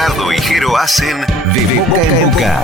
Ricardo y Jero hacen de boca en boca.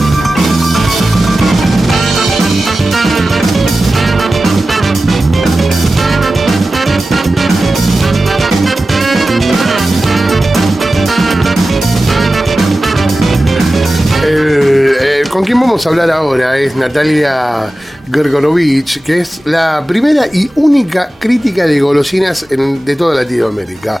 A hablar ahora es Natalia Gergorovich, que es la primera y única crítica de golosinas de toda Latinoamérica.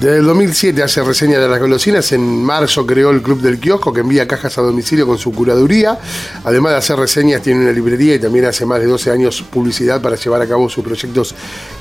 Desde el 2007 hace reseña de las golosinas. En marzo creó el Club del Kiosco, que envía cajas a domicilio con su curaduría. Además de hacer reseñas, tiene una librería y también hace más de 12 años publicidad para llevar a cabo sus proyectos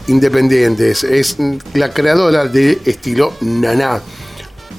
independientes. Es la creadora de estilo Naná.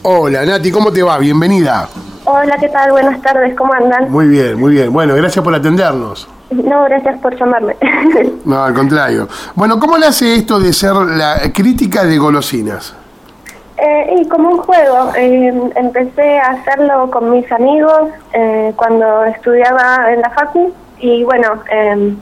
Hola Nati, ¿cómo te va? Bienvenida. Hola, ¿qué tal? Buenas tardes, ¿cómo andan? Muy bien, muy bien. Bueno, gracias por atendernos. No, gracias por llamarme. no, al contrario. Bueno, ¿cómo le hace esto de ser la crítica de golosinas? Eh, y como un juego. Eh, empecé a hacerlo con mis amigos eh, cuando estudiaba en la facu y bueno, em,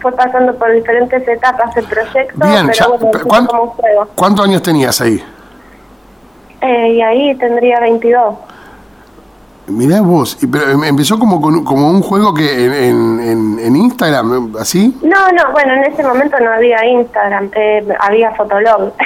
fue pasando por diferentes etapas el proyecto, Bien, pero bueno, como un juego. ¿Cuántos años tenías ahí? y ahí tendría 22. Mirá vos, pero em, empezó como como un juego que en, en, Instagram, ¿así? No, no, bueno, en ese momento no había Instagram, eh, había Fotolog.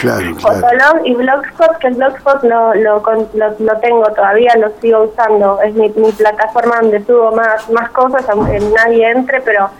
Claro, Fotolog y Blogspot, que el Blogspot lo, lo, lo, tengo todavía, lo sigo usando, es mi, mi plataforma donde subo más, más cosas, aunque nadie entre, pero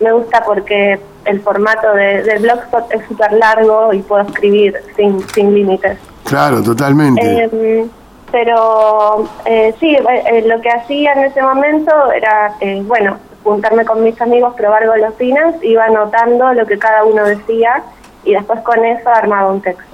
me gusta porque el formato de, del Blogspot es súper largo y puedo escribir sin, sin límites. Claro, totalmente. Em, pero eh, sí, eh, eh, lo que hacía en ese momento era, eh, bueno, juntarme con mis amigos, probar golosinas, iba anotando lo que cada uno decía y después con eso armaba un texto.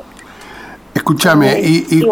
Escúchame, ¿y,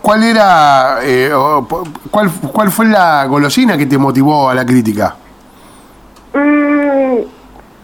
cuál, era, cuál, cuál fue la golosina que te motivó a la crítica? Mm,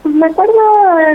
me acuerdo,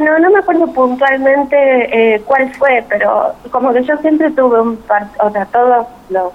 no, no me acuerdo puntualmente cuál fue, pero como que yo siempre tuve un par, o sea, todos los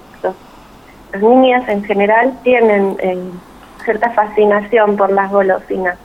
las niñas en general tienen eh, cierta fascinación por las golosinas.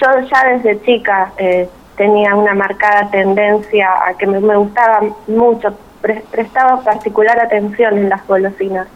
Yo ya desde chica eh, tenía una marcada tendencia a que me, gustaba mucho, prestaba particular atención en las golosinas.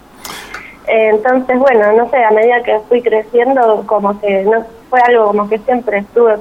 Eh, entonces, bueno, no sé, a medida que fui creciendo, como que no fue algo como que siempre estuve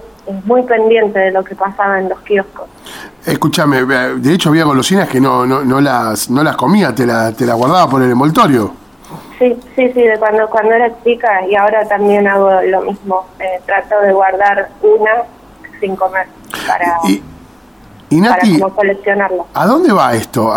muy pendiente de lo que pasaba en los kioscos. Escúchame, de hecho había golosinas que no, no, no las no las comía, te, la, te las guardaba por el envoltorio. Sí, sí, sí, de cuando, cuando era chica y ahora también hago lo mismo. Eh, trato de guardar una sin comer para, y, Nati, coleccionarla. ¿A dónde va esto?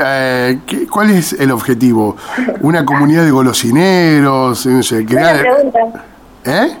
Eh, ¿Cuál es el objetivo? ¿Una comunidad de golosineros? Buena pregunta. ¿Eh?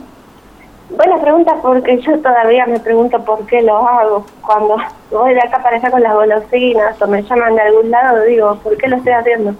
Buena pregunta porque yo todavía me pregunto por qué lo hago. Cuando voy de acá para allá con las golosinas o me llaman de algún lado, digo, ¿por qué lo estoy haciendo?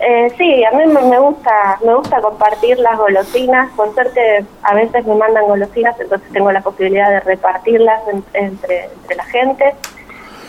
Eh, sí, a mí me gusta me gusta compartir las golosinas. Por suerte, a veces me mandan golosinas, entonces tengo la posibilidad de repartirlas entre, entre la gente.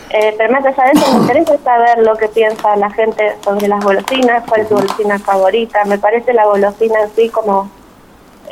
Eh, pero más allá de eso, me interesa saber lo que piensa la gente sobre las golosinas, cuál es su golosina favorita. Me parece la golosina en sí como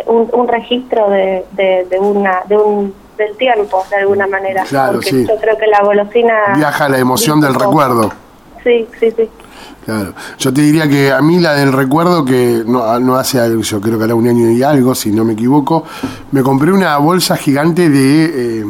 un, registro de, de, una de un del tiempo, de alguna manera. Claro, sí. Yo creo que la golosina... Viaja la emoción del recuerdo. Sí, sí, sí. Claro, yo te diría que a mí la del recuerdo que no, no hace yo creo que era un año y algo, si no me equivoco, me compré una bolsa gigante de eh,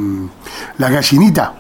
la gallinita.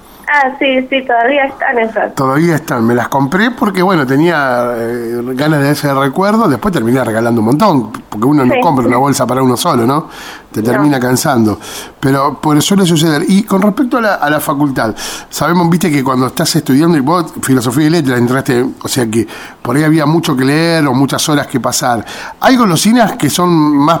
Ah, sí, sí, todavía están esas. Todavía están, me las compré porque bueno, tenía eh, ganas de ese recuerdo, después terminé regalando un montón, porque uno no compra una bolsa para uno solo, ¿no? Te termina cansando. Pero por suele suceder. Y con respecto a la, a la facultad, sabemos, viste, que cuando estás estudiando, y vos filosofía y letras entraste, o sea que por ahí había mucho que leer o muchas horas que pasar. ¿Hay golosinas que son más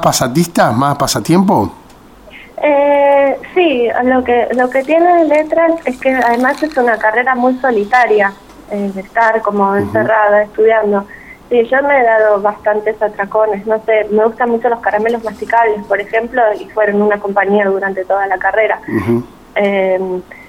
pasatistas, más pasatiempo? Eh, sí, lo que lo que tiene letras es que además es una carrera muy solitaria, eh, de estar como encerrada estudiando. Sí, yo me he dado bastantes atracones, no sé, me gustan mucho los caramelos masticables, por ejemplo, y fueron una compañía durante toda la carrera. Eh,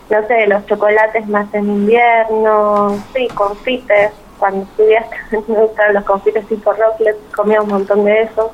no sé, los chocolates más en invierno, sí, confites, cuando estudié me gustaban los confites tipo Rocklet, comía un montón de esos.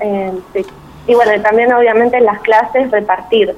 Eh, sí. Y bueno, y también obviamente en las clases repartir.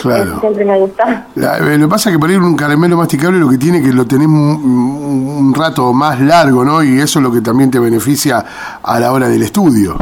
Claro. Siempre me gusta. La- eh, lo que pasa es que por ahí un caramelo masticable lo que tiene es que lo tenés un, un- rato más largo, ¿no? Y eso es lo que también te beneficia a la hora del estudio.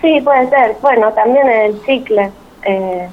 Sí, puede ser. Bueno, también el chicle eh,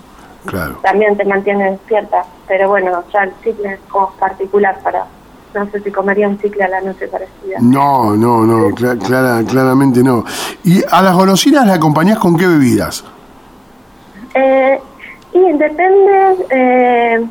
Claro. también te mantiene cierta, pero bueno, ya el chicle es como particular para... No sé si comería un chicle a la noche para estudiar. No, no, no, cla- clara- claramente no. ¿Y a las golosinas las acompañás con qué bebidas? Eh, y depende, eh,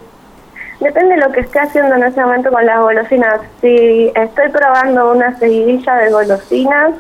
depende de lo que esté haciendo en ese momento con las golosinas. Si estoy probando una seguidilla de golosinas,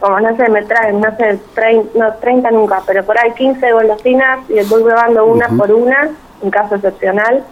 como no sé, me traen, no sé, trein- no, 30 nunca, pero por ahí 15 golosinas y voy probando una por una, en caso excepcional.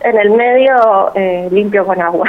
En el medio eh, limpio con agua,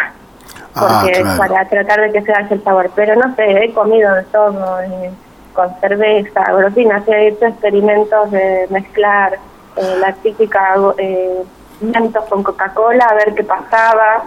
Ah, porque claro. para tratar de que se vaya el sabor. Pero no sé, he comido de todo, eh, con cerveza, golosinas, he hecho experimentos de mezclar eh, la típica eh, Mentos con Coca-Cola, a ver qué pasaba.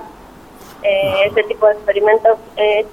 Eh, ese tipo de experimentos he hecho.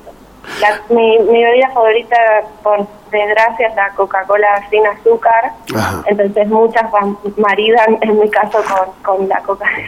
La- mi, mi bebida favorita, por desgracia, es la Coca-Cola sin azúcar. Ajá. Entonces muchas van- maridan, en mi caso, con, con la Coca-Cola.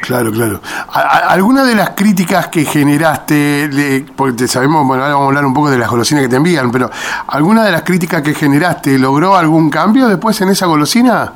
Claro, claro. A- a- ¿Alguna de las críticas que generaste, le- porque te sabemos, bueno, ahora vamos a hablar un poco de las golosinas que te envían, pero ¿alguna de las críticas que generaste logró algún cambio después en esa golosina?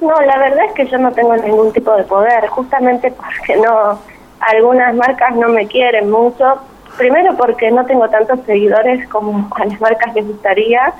No, la verdad es que yo no tengo ningún tipo de poder, justamente porque no, algunas marcas no me quieren mucho. Primero porque no tengo tantos seguidores como a las marcas les gustaría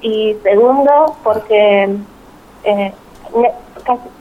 y segundo porque, eh, me-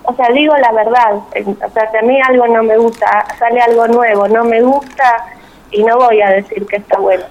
o sea, digo la verdad. Eh, O sea, si a mí algo no me gusta, sale algo nuevo, no me gusta y no voy a decir que está bueno.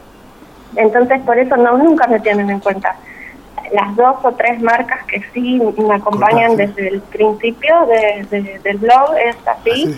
Entonces por eso no nunca me tienen en cuenta. Las dos o tres marcas que sí me acompañan desde el principio de- de- del blog es así,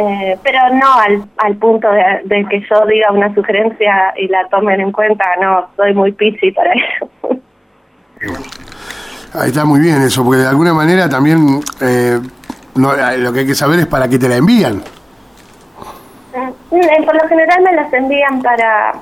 eh, pero no al, al punto de, de que yo diga una sugerencia y la tomen en cuenta, no, soy muy pichi para eso. Ahí está muy bien eso, porque de alguna manera también eh, no, eh, lo que hay que saber es para qué te la envían. Mm, Por lo general me las envían para...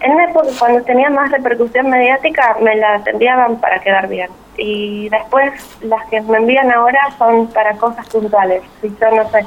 En una época cuando tenía más repercusión mediática me las enviaban para quedar bien. Y después las que me envían ahora son para cosas puntuales. Si yo no sé,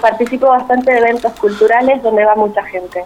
participo bastante de eventos culturales donde va mucha gente.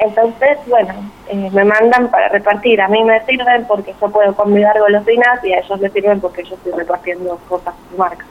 Entonces, bueno, eh, me mandan para repartir. A mí me sirven porque yo puedo convidar golosinas y a ellos les sirven porque yo estoy repartiendo cosas de marca.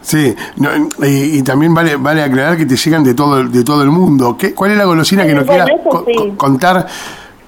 Sí, no, y, y también vale vale aclarar que te llegan de todo de todo el mundo. ¿Qué, ¿Cuál es la golosina que nos bueno, quieras eso co- sí. co- contar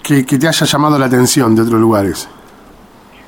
que, que te haya llamado la atención de otros lugares?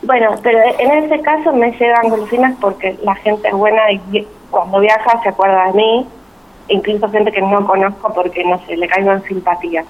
Bueno, pero en ese caso me llegan golosinas porque la gente es buena y cuando viaja se acuerda de mí, incluso gente que no conozco porque no sé, le caigo en simpatía.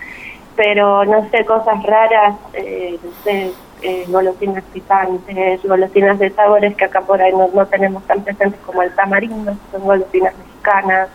Pero no sé, cosas raras, eh, no sé, eh, golosinas picantes, golosinas de sabores que acá por ahí no, no tenemos tan presentes como el tamarindo, son golosinas mexicanas.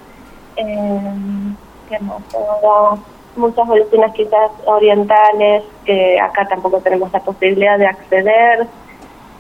Eh, ¿Qué más? Ahora, muchas golosinas quizás orientales que acá tampoco tenemos la posibilidad de acceder.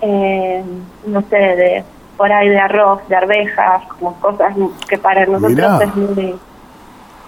Eh, no sé, de por ahí de arroz, de arvejas, como cosas que para nosotros Mirá. es muy,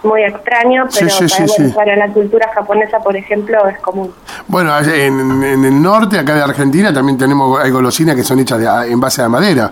muy extraño, pero sí, sí, para, bueno, sí. para la cultura japonesa, por ejemplo, es común. Bueno, en, en el norte, acá de Argentina, también tenemos hay golosinas que son hechas de- en base a madera,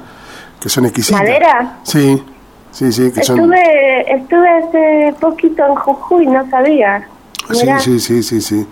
que son exquisitas. ¿Madera? Sí. Sí, sí, que son... Estuve, estuve hace poquito en Jujuy, no sabía. Sí, Mirá, sí, sí, sí, sí.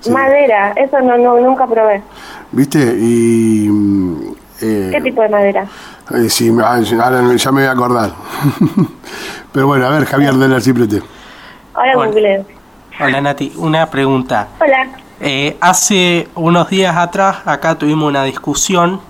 sí. Madera, eso no, no nunca probé. ¿Viste? Y... eh, ¿Qué tipo de madera? eh, sí, ah, ahora ya me voy a acordar. Pero bueno, a ver, Javier del Arciprete. Ahora Bueno. googleo. Hola Nati, una pregunta. Hola. Eh, hace unos días atrás acá tuvimos una discusión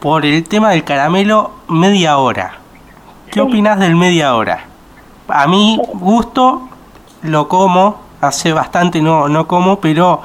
por el tema del caramelo media hora. ¿Qué Sí. opinas del media hora? A mi gusto lo como, hace bastante no, no como, pero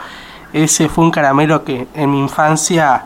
ese fue un caramelo que en mi infancia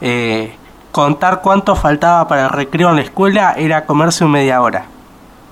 eh, contar cuánto faltaba para el recreo en la escuela era comerse un media hora.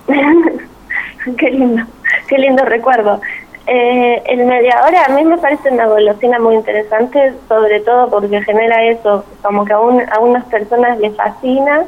qué lindo, qué lindo recuerdo. Eh, el media hora a mí me parece una golosina muy interesante, sobre todo porque genera eso, como que a, un- a unas personas les fascina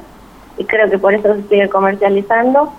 y creo que por eso se sigue comercializando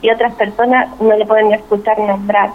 y otras personas no le pueden escuchar nombrar.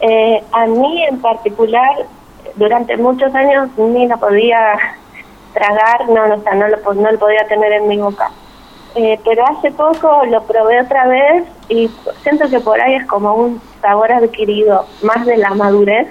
Eh, a mí en particular, durante muchos años ni lo podía tragar, no, no, o sea, no, lo, no lo podía tener en mi boca. Eh, pero hace poco lo probé otra vez y siento que por ahí es como un sabor adquirido más de la madurez,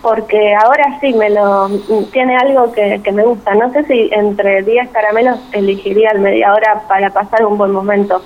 porque ahora sí me lo tiene algo que, que me gusta. No sé si entre 10 caramelos elegiría el media hora para pasar un buen momento,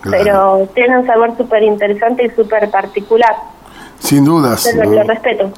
Claro. pero tiene un sabor súper interesante y súper particular. Sin ¿no? lo respeto.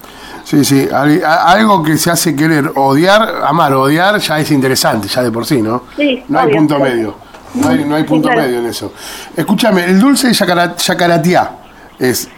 Sí, sí, algo que se hace querer odiar, amar odiar, ya es interesante, ya de por sí, ¿no? Sí, no hay punto medio. No hay, no hay Sí, punto claro. medio en eso. Escúchame, el dulce de yacara- yacaratiá es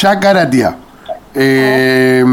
yacaratiá. Eh,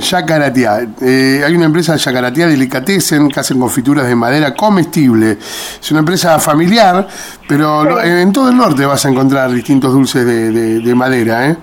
yacaratiá. Eh, hay una empresa de yacaratiá Delicatessen que hacen confituras de madera comestible. Es una empresa familiar, pero lo- en todo el norte vas a encontrar distintos dulces de, de- de madera, ¿eh?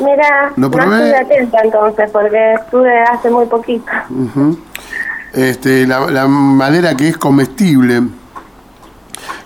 Mira, Lo no probé. estuve atenta entonces, porque estuve hace muy poquito. Este, la, la madera que es comestible,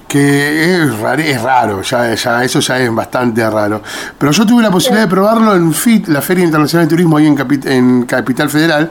que es, raro, es raro, ya, ya, eso ya es bastante raro. Pero yo tuve la posibilidad de probarlo en FIT, la Feria Internacional de Turismo ahí en, Capi- en Capital Federal,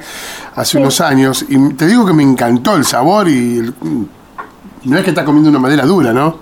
hace unos años, y te digo que me encantó el sabor y el- no es que estás comiendo una madera dura, ¿no?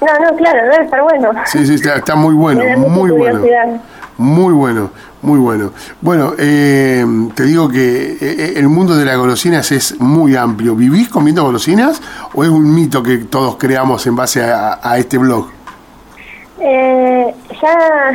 No, no, claro, debe estar bueno. Sí, sí, está, está muy bueno, muy bueno. Muy bueno, muy bueno. Bueno, eh, te digo que eh, el mundo de las golosinas es muy amplio. ¿Vivís comiendo golosinas o es un mito que todos creamos en base a, a este blog? Eh, ya,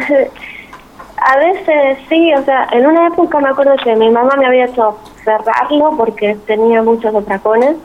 a veces sí, o sea, en una época me acuerdo que mi mamá me había hecho cerrarlo porque tenía muchos atracones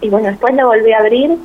y bueno, después lo volví a abrir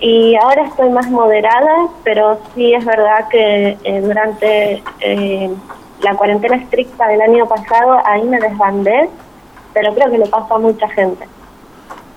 y ahora estoy más moderada, pero sí es verdad que eh, durante eh, la cuarentena estricta del año pasado ahí me desbandé, pero creo que le pasa a mucha gente.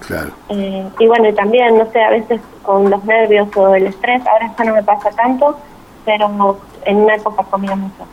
Claro. Eh, y bueno, y también, no sé, a veces con los nervios o el estrés, ahora ya no me pasa tanto, pero en una época comía mucho.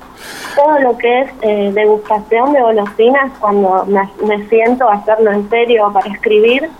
Todo lo que es eh, degustación de golosinas, cuando me, me siento a hacerlo en serio para escribir,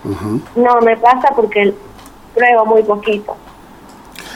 no me pasa porque pruebo muy poquito,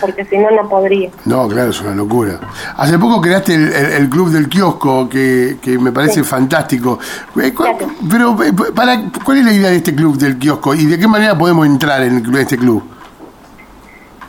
porque si no, no podría. No, claro, es una locura. Hace poco creaste el, el- el club del kiosco, que, que me parece Sí. fantástico. Eh, cu- Gracias. Pero, eh, para, ¿cuál es la idea de este club del kiosco y de qué manera podemos entrar en, el club- en este club?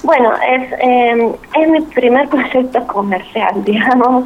Bueno, es, eh, es mi primer proyecto comercial, digamos.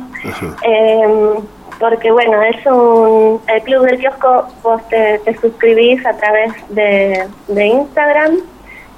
Eh, porque bueno, es un el club del kiosco, vos te, te suscribís a través de, de Instagram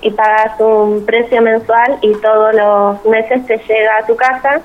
y pagas un precio mensual y todos los meses te llega a tu casa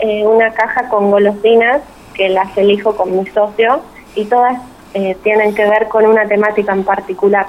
eh, una caja con golosinas que las elijo con mi socio y todas eh, tienen que ver con una temática en particular.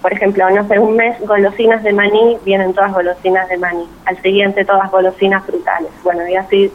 Por ejemplo, no sé, un mes golosinas de maní, vienen todas golosinas de maní. Al siguiente todas golosinas frutales. Bueno, y así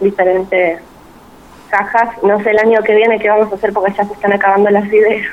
diferentes cajas. No sé el año que viene qué vamos a hacer porque ya se están acabando las ideas.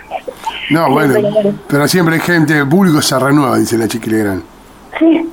No, bueno, Pero siempre hay gente, el público se renueva, dice la Chiqui Legrand. Sí.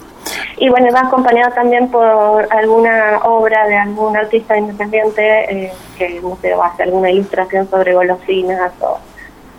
Y bueno, va acompañado también por alguna obra de algún artista independiente eh, que, no sé, va a hacer alguna ilustración sobre golosinas o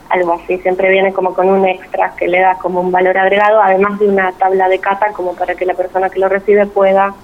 algo así. Siempre viene como con un extra que le da como un valor agregado, además de una tabla de cata como para que la persona que lo recibe pueda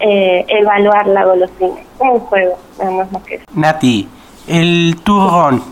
eh, evaluar la golosina. Como un juego, nada más más que eso. Nati, el turrón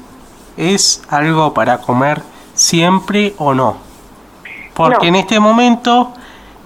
es algo para comer siempre o no? Porque No. en este momento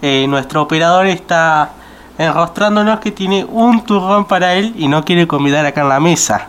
eh, nuestro operador está enrostrándonos que tiene un turrón para él y no quiere convidar acá en la mesa.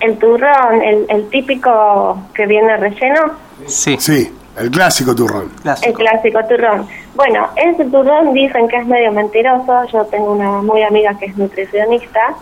El turrón, el, el típico que viene relleno, Sí, Sí, el clásico turrón. el clásico. clásico turrón. Bueno, ese turrón dicen que es medio mentiroso. Yo tengo una muy amiga que es nutricionista,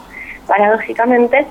paradójicamente,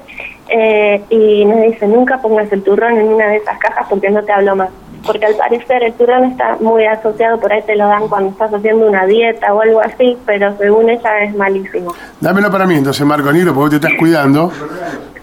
eh, y me dice, nunca pongas el turrón en una de esas cajas porque no te hablo más. Porque al parecer el turrón está muy asociado, por ahí te lo dan cuando estás haciendo una dieta o algo así, pero según ella es malísimo. Dámelo para mí entonces, Marco Niro, porque vos te estás cuidando.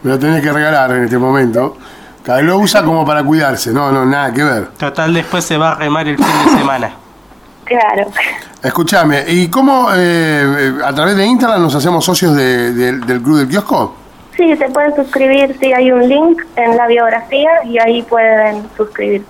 Me lo tenés que regalar en este momento. Cada vez lo usa como para cuidarse. No, no, nada que ver. Total, después se va a remar el fin de semana. Claro. Escúchame, ¿y cómo eh, eh, a través de Instagram nos hacemos socios de- de- del Club del Kiosco? Sí, se pueden suscribir, sí, hay un link en la biografía y ahí pueden suscribirse.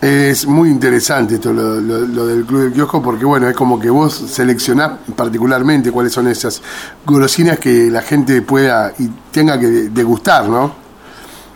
Es muy interesante esto, lo, lo- lo del Club del Kiosco, porque bueno, es como que vos seleccionás particularmente cuáles son esas golosinas que la gente pueda y tenga que degustar, ¿no?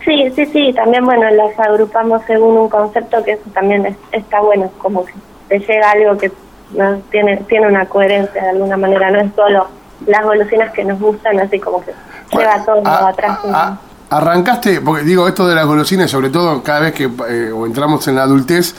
Sí, sí, sí, también bueno, las agrupamos según un concepto que eso también es- está bueno, como que te llega algo que no tiene tiene una coherencia de alguna manera, no es solo las golosinas que nos gustan, así como que lleva todo Ah, atrás. ah, ah, arrancaste, porque digo, esto de las golosinas, sobre todo cada vez que eh, o entramos en la adultez,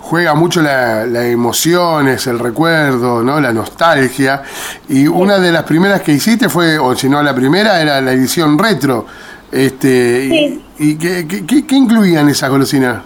juega mucho la, la emociones, el recuerdo, ¿no? la nostalgia. Y una de las primeras que hiciste fue, o si no la primera, era la edición retro. Este, Sí. ¿Y, y qué, qué- qué- incluían esas golosinas?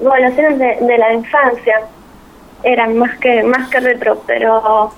golosinas de, de la infancia eran más que más que retro pero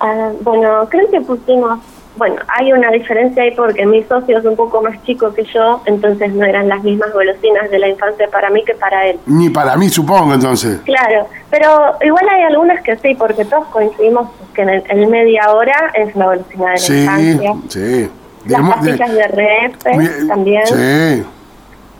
ah, bueno creo que pusimos bueno hay una diferencia ahí porque mi socio es un poco más chico que yo entonces no eran las mismas golosinas de la infancia para mí que para él Ni para mí, supongo, entonces. claro pero igual hay algunas que sí porque todos coincidimos que en el, media hora es la golosina de la Sí, infancia sí. Las pastillas de Mi- también Sí,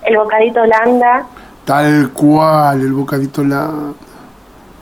el bocadito holanda tal cual, el bocadito la...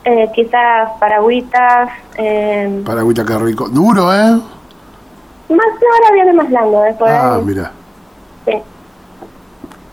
eh, quizás paragüitas eh, Paragüita, qué rico. Duro, ¿eh? Más, no, ahora viene más blando, después. Ah, mira. Sí.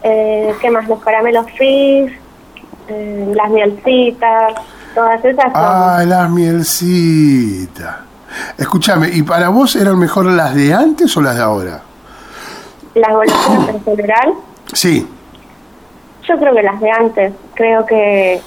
Eh, ¿Qué más? Los caramelos fizz, eh, las mielcitas, todas esas son Ah, las mielcitas. Escúchame, ¿y para vos eran mejor las de antes o las de ahora? las golosinas en general. Sí, Yo creo que las de antes, creo que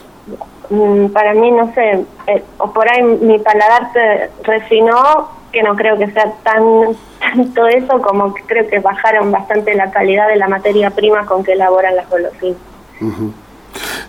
mm, para mí, no sé, eh, o por ahí mi paladar se refinó, que no creo que sea tan tanto eso como que creo que bajaron bastante la calidad de la materia prima con que elaboran las golosinas.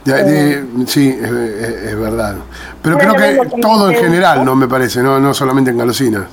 De- de- sí, es, verdad. Pero creo que que todo en general, no me parece, no, no solamente en galosinas.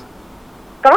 ¿Cómo?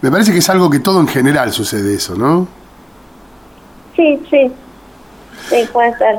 Me parece que es algo que todo en general sucede eso, ¿no? Sí, sí. Sí, puede ser.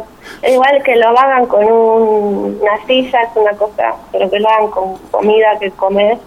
Igual que lo hagan con un- una silla es una cosa, pero que lo hagan con comida que comer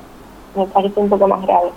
me parece un poco más grave.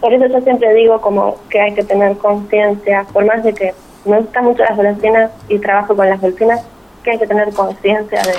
Por eso yo siempre digo como que hay que tener conciencia, por más de que me gustan mucho las golosinas y trabajo con las golosinas, que hay que tener conciencia de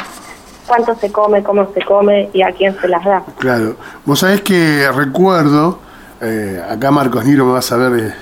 cuánto se come, cómo se come y a quién se las da. Claro. Vos sabés que recuerdo, eh, acá Marcos Niro me va a saber eh,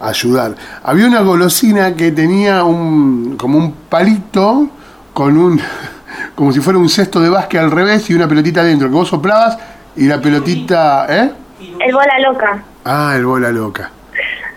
ayudar. Había una golosina que tenía un como un palito con un como si fuera un cesto de básquet al revés y una pelotita adentro que vos soplabas y la pelotita, ¿eh? El bola loca. Ah, el bola loca.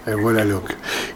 El bola loca.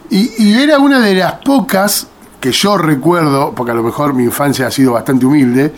Y, y era una de las pocas que yo recuerdo, porque a lo mejor mi infancia ha sido bastante humilde,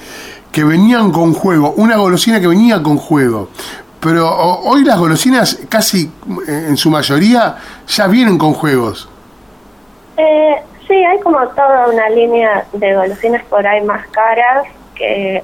que venían con juego. Una golosina que venía con juego. Pero hoy las golosinas, casi eh, en su mayoría, ya vienen con juegos. Eh, sí, hay como toda una línea de golosinas por ahí más caras que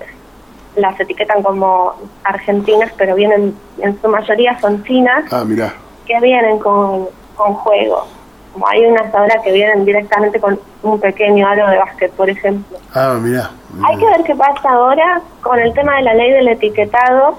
las etiquetan como argentinas, pero vienen, en su mayoría son chinas, Ah, mirá. que vienen con, con juego. Como hay unas ahora que vienen directamente con un pequeño aro de básquet, por ejemplo. Ah, mirá. Hay que ver qué pasa ahora con el tema de la ley del etiquetado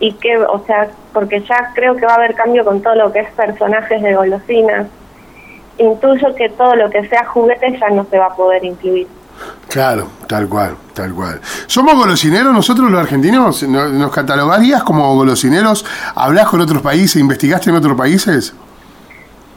y que, o sea, porque ya creo que va a haber cambio con todo lo que es personajes de golosinas. Intuyo que todo lo que sea juguete ya no se va a poder incluir. Claro, tal cual, tal cual. ¿Somos golosineros nosotros los argentinos? ¿No- ¿Nos catalogarías como golosineros? ¿Hablás con otros países? ¿Investigaste en otros países?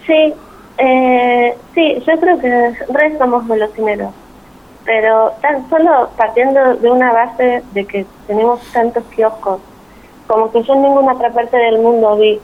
Sí, eh, sí, yo creo que re somos golosineros. pero tan solo partiendo de una base de que tenemos tantos kioscos, como que yo en ninguna otra parte del mundo vi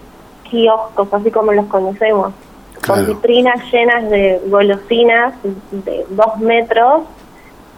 kioscos así como los conocemos, Claro. con vitrinas llenas de golosinas de dos metros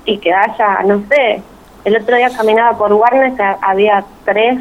y que haya, no sé, el otro día caminaba por Warnes, ha- había tres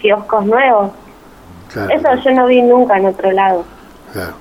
kioscos nuevos. Claro, Eso yo no vi nunca en otro lado. claro.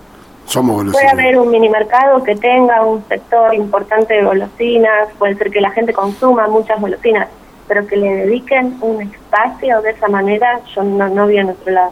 Somos Puede haber un mini mercado que tenga un sector importante de golosinas, puede ser que la gente consuma muchas golosinas, pero que le dediquen un espacio de esa manera, yo no, no vi en otro lado.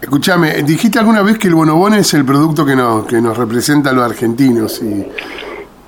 Escúchame, dijiste alguna vez que el bonobón es el producto que nos, que nos representa a los argentinos. Y,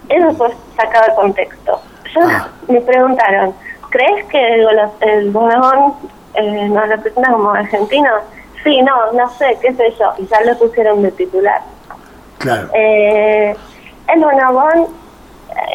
Eso fue sacado de contexto. Yo, Ah. me preguntaron, ¿crees que el, el bonobón eh, nos representa como argentinos? Sí, no, no sé, qué sé yo, y ya lo pusieron de titular. Claro. Eh, el bonobón,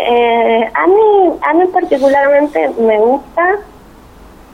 eh, a mí, a mí particularmente me gusta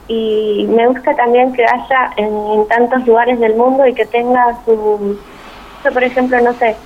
y me gusta también que haya en, en tantos lugares del mundo y que tenga su, yo por ejemplo, no sé,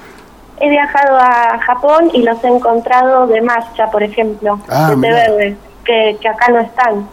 he viajado a Japón y los he encontrado de matcha, por ejemplo, Ah, de verde, que, que acá no están.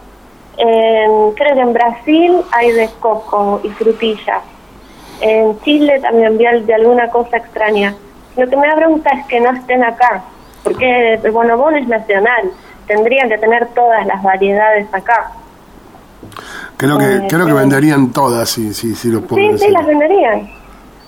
En- creo que en Brasil hay de coco y frutilla. En Chile también vi al- de alguna cosa extraña. Lo que me da bronca es que no estén acá, porque el bonobón es nacional. Tendrían que tener todas las variedades acá. Creo que, eh, creo que venderían todas si, si, si lo puedo Sí, sí, las venderían.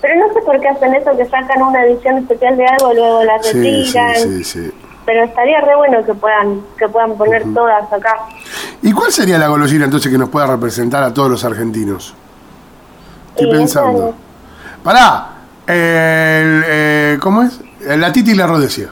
Pero no sé por qué hacen eso, que sacan una edición especial de algo, luego la retiran. sí, sí, sí. Pero estaría re bueno que puedan que puedan poner todas acá. ¿Y cuál sería la golosina entonces que nos pueda representar a todos los argentinos? Estoy pensando. Pará, el, eh, ¿cómo es? La tita y la rodesia.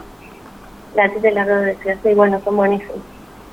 La tita y la rodesia, sí, bueno, son buenísimos.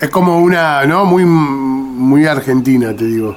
Es como una, ¿no? Muy, muy argentina, te digo.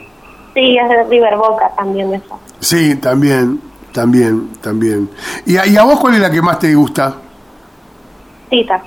Sí, es de River Boca también eso. Sí, también, también, también. ¿Y a, y a vos cuál es la que más te gusta? Tita.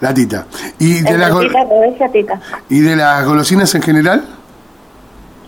La tita. ¿Y de, gol- tita, rodesia, tita. ¿Y de las golosinas en general?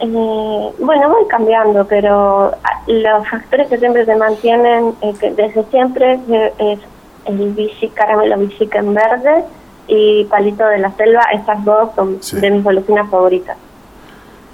Eh, bueno, voy cambiando, pero ah, los factores que siempre se mantienen, eh, que desde siempre, es el bichi, caramelo bichica en verde y palito de la selva, esas dos son Sí. de mis golosinas favoritas.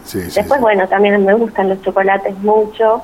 Sí, sí. Después, bueno, también me gustan los chocolates mucho,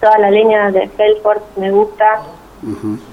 toda la línea de Felford me gusta.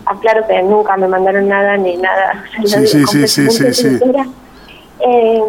Aclaro que nunca me mandaron nada ni nada. Sí, sí, sí, sí, sí. Eh,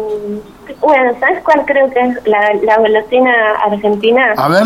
bueno, ¿sabes cuál creo que es la, la golosina argentina? A ver.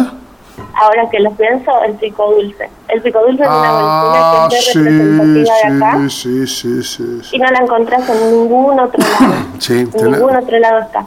Ahora que lo pienso, el pico dulce. El pico dulce es una Ah, golosina que es sí, representativa de acá sí, sí, sí, sí. y no la encontrás en ningún otro lado. Sí, en tenés, ningún otro lado está.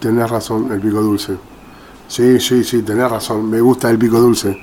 tenés razón, el pico dulce. Sí, sí, sí, tenés razón, me gusta el pico dulce.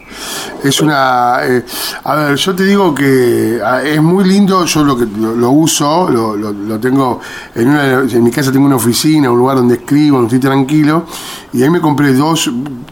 Es una... eh, a ver, yo te digo que ah, es muy lindo, yo lo que lo, uso, lo, lo- lo tengo en una... En mi casa tengo una oficina, un lugar donde escribo, donde estoy tranquilo, y ahí me compré dos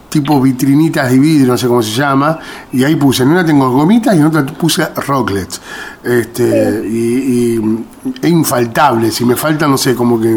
tipos vitrinitas de vidrio, no sé cómo se llama, y ahí puse, en una tengo gomitas y en otra puse rocklets. Este, y, y es infaltable, si me falta, no sé, como que,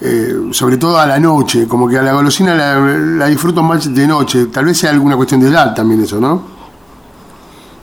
eh, sobre todo a la noche, como que a la golosina la, la disfruto más de noche, tal vez sea alguna cuestión de edad también eso, ¿no?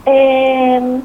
Eh,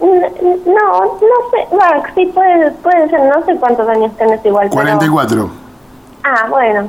no, no sé. Bueno, sí, puede, puede ser. No sé cuántos años tenés igual. pero- 44. Ah, bueno.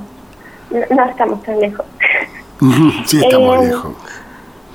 No, no estamos tan lejos. Sí, estamos Eh, lejos.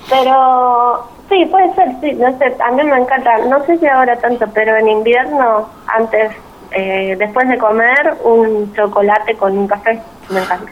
Pero sí, puede ser, sí. No sé, a mí me encanta. No sé si ahora tanto, pero en invierno, antes, eh, después de comer, un chocolate con un café. Me encanta,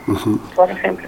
por ejemplo.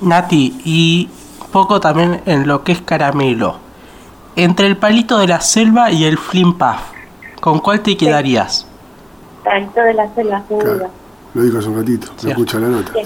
Nati, y poco también en lo que es caramelo. Entre el palito de la selva y el flim puff, ¿con cuál te quedarías? Traito de la selva, sin Claro, duda. lo dijo hace un ratito, Sí. lo escucha la nota. Sí.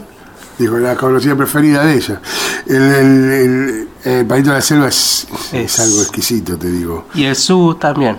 Dijo, la conocida preferida de ella. El, el, el- el palito de la selva es, es Es- algo exquisito, te digo. Y el su también,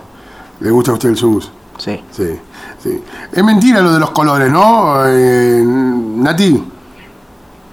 ¿Le gusta a usted el subus? sí. Sí, sí. Es mentira lo de los colores, ¿no? Eh, Nati,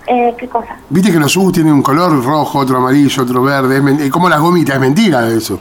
Eh, ¿Qué cosa? viste que los subus tienen un color rojo, otro amarillo, otro verde. Es como las gomitas, es mentira eso.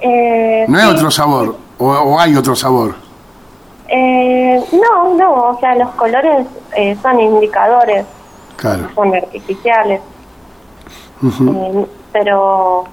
Eh, No es sí. otro sabor, o, o hay otro sabor. Eh, no, no, o sea, los colores eh, son indicadores, Claro. son artificiales, eh, pero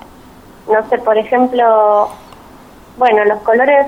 no sé, por ejemplo, bueno, los colores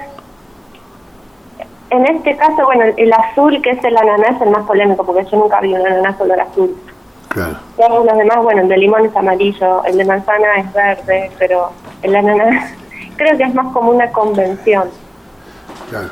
En este caso, bueno, el azul, que es el ananá, es el más polémico, porque yo nunca vi un ananá color azul. Claro. Todos los demás, bueno, el de limón es amarillo, el de manzana es verde, pero el ananá creo que es más como una convención. Claro,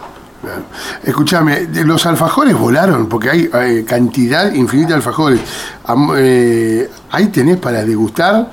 Escúchame, ¿de ¿los alfajores volaron? Porque hay, hay cantidad infinita de alfajores. Am- eh, ahí tenés para degustar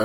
eh,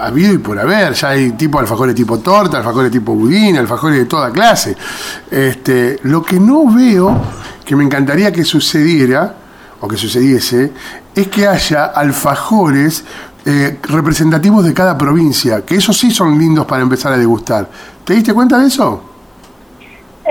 habido y por haber. Ya hay tipo alfajores tipo torta, alfajores tipo budín, alfajores de toda clase. Este, lo que no veo, que me encantaría que sucediera, o que sucediese, es que haya alfajores eh, representativos de cada provincia, que esos sí son lindos para empezar a degustar. ¿Te diste cuenta de eso?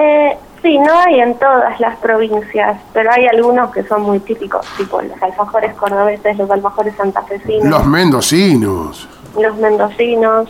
Eh, sí, no hay en todas las provincias, pero hay algunos que son muy típicos, tipo los alfajores cordobeses, los alfajores santafesinos, Los mendocinos. los mendocinos.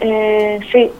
Eh, sí.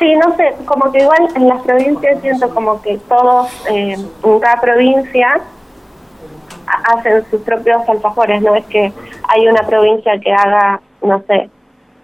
Sí, no sé, como que igual en las provincias siento como que todos, eh, en cada provincia, ha- hacen sus propios alfajores, no es que hay una provincia que haga, no sé,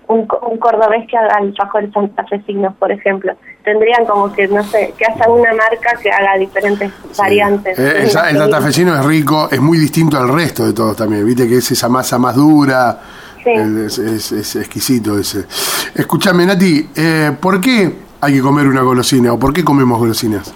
un, un cordobés que haga alfajores santafesinos, por ejemplo. Tendrían como que, no sé, que haya una marca que haga diferentes variantes. Eh, el, santafesino es rico, es muy distinto al resto de todos también. Viste que es esa masa más dura, Sí. el- es, es- es exquisito ese. Escúchame, Nati, eh, ¿por qué hay que comer una golosina o por qué comemos golosinas?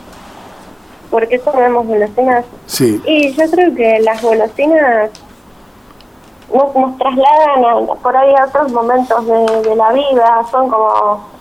¿Por qué comemos golosinas? Sí, Y yo creo que las golosinas nos, nos trasladan a- por ahí a otros momentos de, de la vida, son como,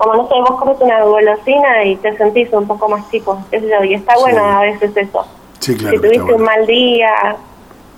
como no sé, vos comes una golosina y te sentís un poco más tipo, qué sé yo, y está bueno a veces eso. sí, claro. si tuviste bueno. un mal día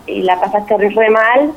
y la pasaste re mal,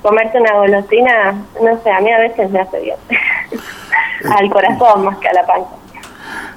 comerte una golosina, no sé, a mí a veces me hace bien. Al corazón más que a la panza.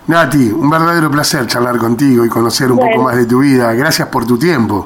Nati, un verdadero placer charlar contigo y conocer un poco más de tu vida. Gracias por tu tiempo.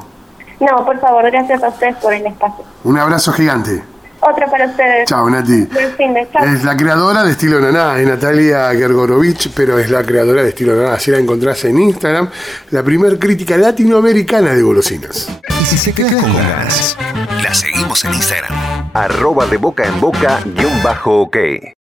No, por favor, gracias a ustedes por el espacio. Un abrazo gigante. Otro para ustedes. Chao, Nati. Buen fin de chao. Es la creadora de Estilo Naná, es Natalia Gergorovich, pero es la creadora de Estilo Naná. Así la encontrás en Instagram, la primer crítica latinoamericana de golosinas. Y si se queda con ganas, la seguimos en Instagram. Arroba de boca en boca guion bajo ok.